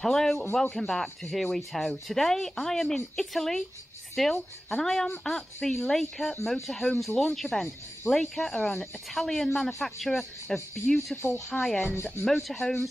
Hello and welcome back to Here We Tow. Today I am in Italy still and I am at the Laika Motorhomes launch event. Laika are an Italian manufacturer of beautiful high-end motorhomes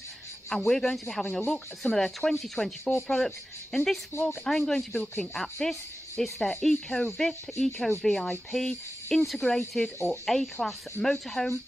and we're going to be having a look at some of their 2024 products. In this vlog I'm going to be looking at this. It's their Eco VIP, Eco VIP, integrated or A-class motorhome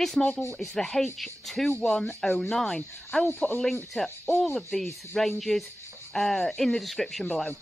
this model is the H2109. I will put a link to all of these ranges uh, in the description below.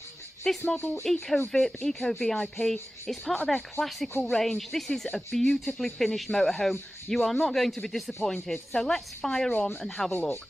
This model, Eco VIP, Eco VIP, is part of their classical range. This is a beautifully finished motorhome. You are not going to be disappointed. So let's fire on and have a look.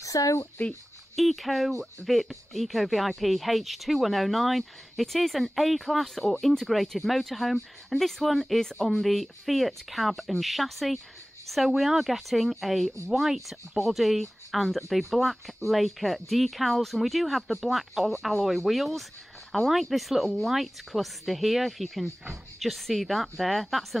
So the Eco VIP, Eco VIP H2109. It is an A-class or integrated motorhome and this one is on the Fiat cab and chassis. So we are getting a white body and the black Laika decals and we do have the black alloy wheels. I like this little light cluster here, if you can just see that there. That's a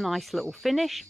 nice little finish.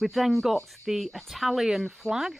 We've then got the Italian flag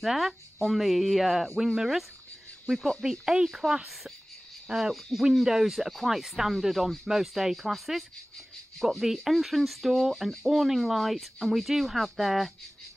there on the uh, wing mirrors. We've got the A-class uh, windows that are quite standard on most A-classes. We've got the entrance door and awning light and we do have there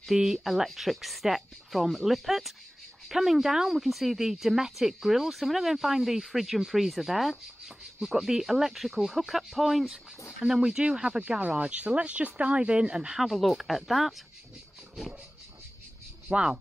the electric step from Lippert. Coming down we can see the Dometic grill so we're not going to find the fridge and freezer there. We've got the electrical hookup point and then we do have a garage. So let's just dive in and have a look at that. Wow,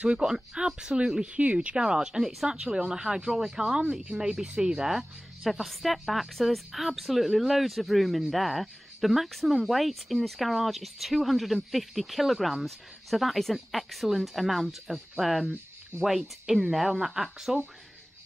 so we've got an absolutely huge garage and it's actually on a hydraulic arm that you can maybe see there. So if I step back, so there's absolutely loads of room in there. The maximum weight in this garage is 250 kilograms. So that is an excellent amount of um, weight in there on that axle.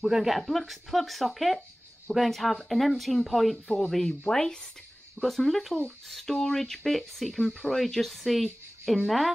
We're going to get a plug, plug socket. We're going to have an emptying point for the waste. We've got some little storage bits that you can probably just see in there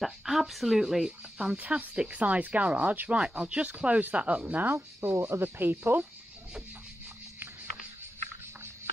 but absolutely fantastic size garage. Right, I'll just close that up now for other people.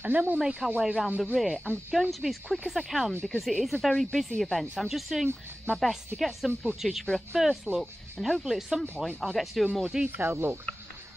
And then we'll make our way around the rear. I'm going to be as quick as I can because it is a very busy event. So I'm just doing my best to get some footage for a first look and hopefully at some point I'll get to do a more detailed look.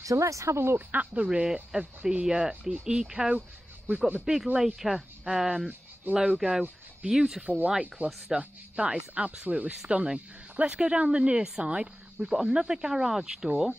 So let's have a look at the rear of the, uh, the Eco. We've got the big Laika um, logo beautiful light cluster. That is absolutely stunning. Let's go down the near side. We've got another garage door.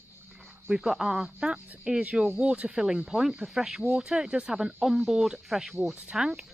We've got our, that is your water filling point for fresh water. It does have an onboard fresh water tank.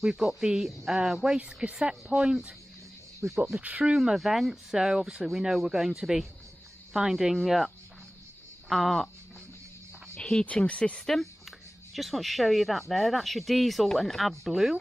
We've got the uh, waste cassette point. We've got the Truma vent. So obviously we know we're going to be finding uh, our heating system. Just want to show you that there. That's your diesel and AdBlue.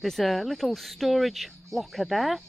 There's a little storage locker there.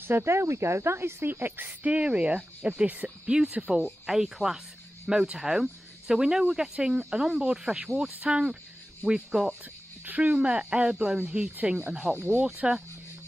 So there we go. That is the exterior of this beautiful A-class motorhome. So we know we're getting an onboard fresh water tank. We've got Truma air-blown heating and hot water.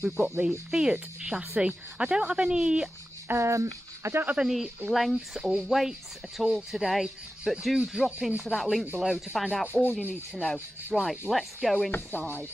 We've got the Fiat chassis. I don't have any um, I don't have any lengths or weights at all today, but do drop into that link below to find out all you need to know. Right, let's go inside.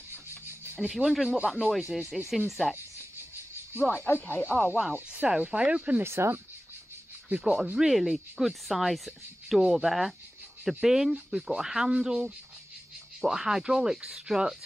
And if you're wondering what that noise is, it's insects. Right, okay, oh wow. So if I open this up, we've got a really good size door there. The bin, we've got a handle, got a hydraulic strut,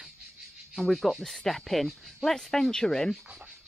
and we've got the step in. Let's venture in.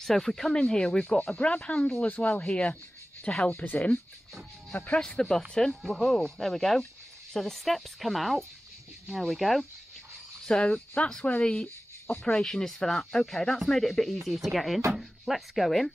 So if we come in here, we've got a grab handle as well here to help us in. I press the button, whoa, there we go. So the steps come out, there we go. So that's where the operation is for that. Okay, that's made it a bit easier to get in. Let's go in.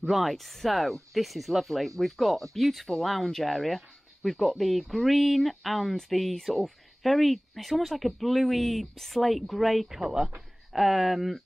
Right, so this is lovely. We've got a beautiful lounge area. We've got the green and the sort of very, it's almost like a bluey slate grey colour um,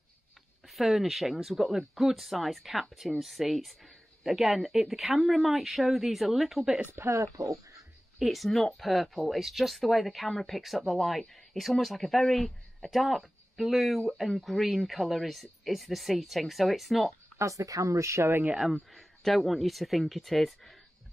furnishings. We've got the good size captain seats. Again, it, the camera might show these a little bit as purple. It's not purple. It's just the way the camera picks up the light. It's almost like a very a dark blue and green colour is, is the seating. So it's not as the camera's showing it. Um, don't want you to think it is.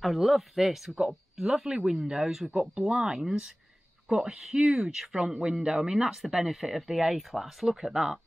I love this. We've got lovely windows. We've got blinds. We've got a huge front window. I mean, that's the benefit of the A-Class. Look at that.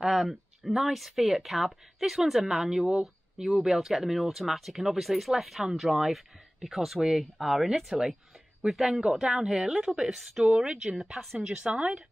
Um, nice Fiat cab. This one's a manual. you will be able to get them in automatic and obviously it's left-hand drive because we are in Italy. We've then got down here a little bit of storage in the passenger side,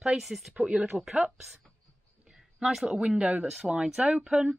places to put your little cups, nice little window that slides open,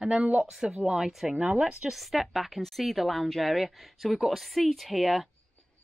and then lots of lighting. Now let's just step back and see the lounge area. So we've got a seat here,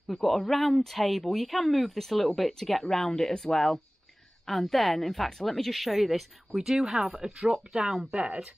we've got a round table. You can move this a little bit to get round it as well. And then, in fact, let me just show you this. We do have a drop-down bed.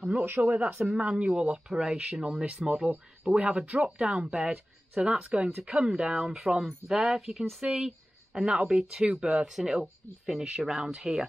I'm not sure whether that's a manual operation on this model, but we have a drop-down bed. So that's going to come down from there, if you can see, and that'll be two berths and it'll finish around here.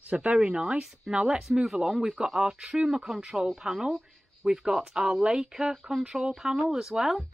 So very nice. Now let's move along. We've got our Truma control panel. We've got our Laika control panel as well.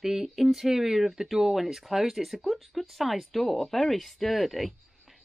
The interior of the door when it's closed, it's a good, good sized door, very sturdy.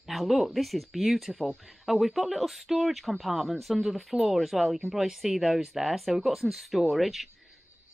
Now look, this is beautiful. Oh, we've got little storage compartments under the floor as well. You can probably see those there. So we've got some storage.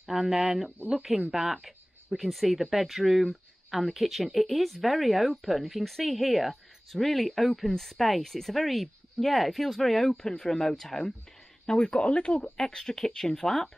And then looking back, we can see the bedroom and the kitchen. It is very open. If you can see here, it's really open space. It's a very, yeah, it feels very open for a motorhome. Now we've got a little extra kitchen flap.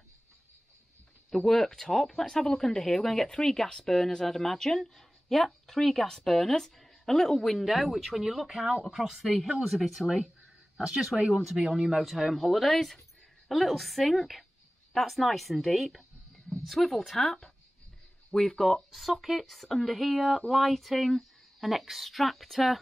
The worktop. Let's have a look under here. We're going to get three gas burners, I'd imagine. Yeah, three gas burners. A little window, which when you look out across the hills of Italy, that's just where you want to be on your motorhome holidays. A little sink. That's nice and deep. Swivel tap. We've got sockets under here, lighting, an extractor,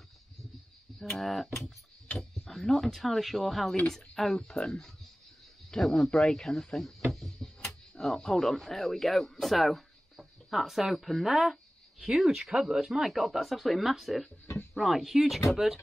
uh, I'm not entirely sure how these open. Don't want to break anything. Oh, hold on. There we go. So, that's open there. Huge cupboard. My God, that's absolutely massive. Right, huge cupboard.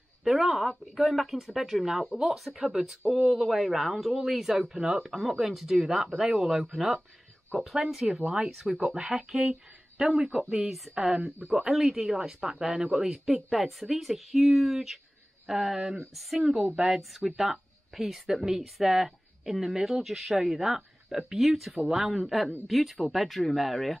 There are, going back into the bedroom now, lots of cupboards all the way around. All these open up. I'm not going to do that, but they all open up. We've got plenty of lights. We've got the Heki. Then we've got these, um, we've got LED lights back there and we've got these big beds. So these are huge um, single beds with that piece that meets there in the middle. Just show you that. But a beautiful lounge, um, beautiful bedroom area.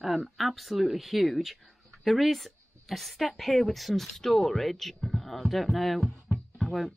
Um, absolutely huge. There is a step here with some storage. I don't know. I won't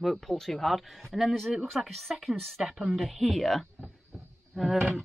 won't pull too hard. And then there's a, it looks like a second step under here. Um,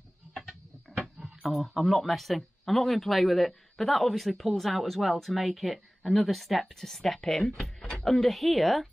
oh, I'm not messing. I'm not going to play with it, but that obviously pulls out as well to make it another step to step in. Under here,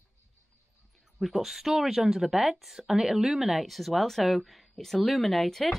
we've got storage under the beds and it illuminates as well, so it's illuminated.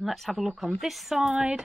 Let's have a look on this side.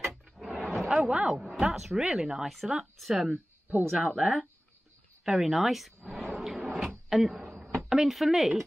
Oh wow, that's really nice. So that um, pulls out there. Very nice. And I mean, for me,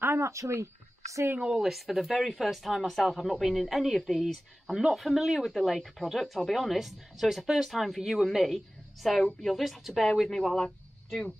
I'm actually seeing all this for the very first time myself. I've not been in any of these. I'm not familiar with the Laika product, I'll be honest. So it's the first time for you and me. So you'll just have to bear with me while I do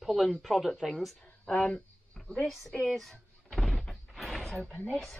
pull and prod at things. Um, this is, let's open this.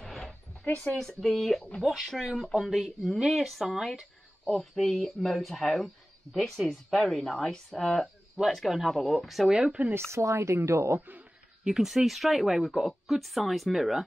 This is the washroom on the near side of the motorhome. This is very nice. Uh, let's go and have a look. So we open this sliding door you can see straight away we've got a good sized mirror.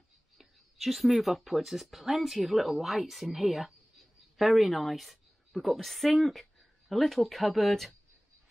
Just move upwards. There's plenty of little lights in here. Very nice. We've got the sink, a little cupboard,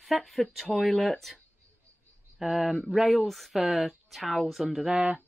Thetford toilet, um, rails for towels under there.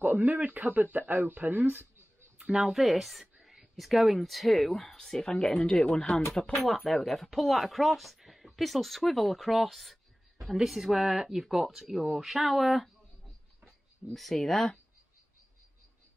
Got a mirrored cupboard that opens. Now this is going to, see if I can get in and do it one hand. If I pull that, there we go. If I pull that across, this will swivel across and this is where you've got your shower you can see there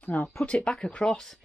and I'll put it back across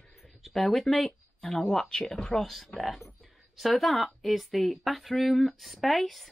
just bear with me and I'll latch it across there so that is the bathroom space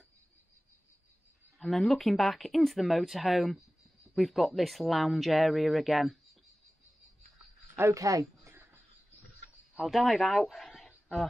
and then looking back into the motorhome we've got this lounge area again okay I'll dive out uh,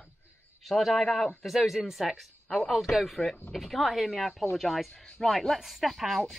shall I dive out there's those insects I'll, I'll go for it. If you can't hear me, I apologise. Right, let's step out,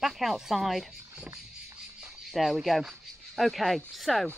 back outside. There we go. Okay, so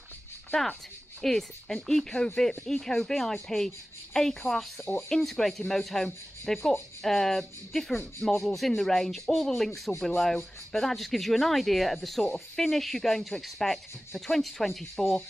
that is an Eco VIP, Eco VIP A-Class or integrated motorhome. They've got uh, different models in the range. All the links are below, but that just gives you an idea of the sort of finish you're going to expect for 2024.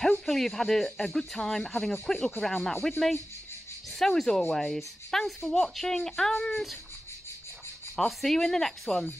Hopefully you've had a, a good time having a quick look around that with me. So as always, thanks for watching and I'll see you in the next one.